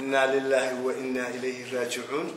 innaa lilaahi wa innaa ilayhi raajicuun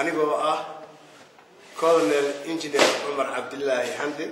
anigoo ah colonel engineer cumar cabdilaahi xamde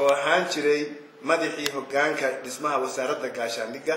oo ahaan jiray madaxii hoggaanka dhismaha wasaaradda gaashaandhigga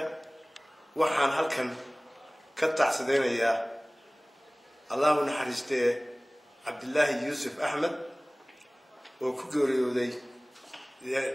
waxaan halkan ka tacsadaynayaa allahu naxariistee cabdilaahi yuusuf axmed oo ku geeriyooday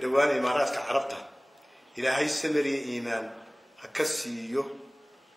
dhowaan imaaraadka carabta. Ilaahay samariya iimaan ka siiyo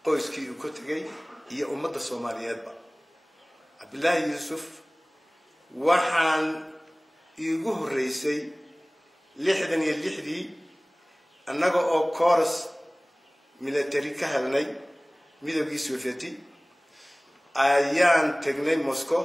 qoyskii uu ka tegay iyo ummadda soomaaliyeedba. Cabdilaahi yuusuf waxaan iigu horreysay lixdan iyo lixdii annaga oo coros military ka helnay midowgii sovieti ayaan tegnay moscow.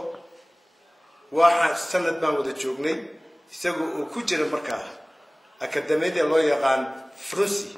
Waxaa sanad baan wada joognay isagoo uu ku jira markaa akadamiyada loo yaqaan frunsi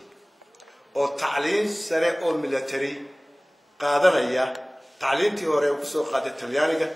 oo tacliin sare oo military qaadanaya tacliintii hore uu ku soo qaaday talyaaniga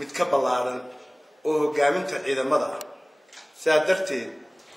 mid ka ballaaran oo hoggaaminta ciidamada ah. Sidaa darteed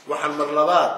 waxaan mar labaad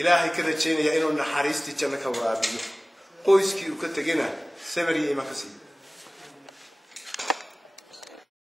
ilaahay ka rajaynayaa inuu naxariistii janno ka waraabiyo. Qoyskii uu ka tegina sabar iyo ka siiyo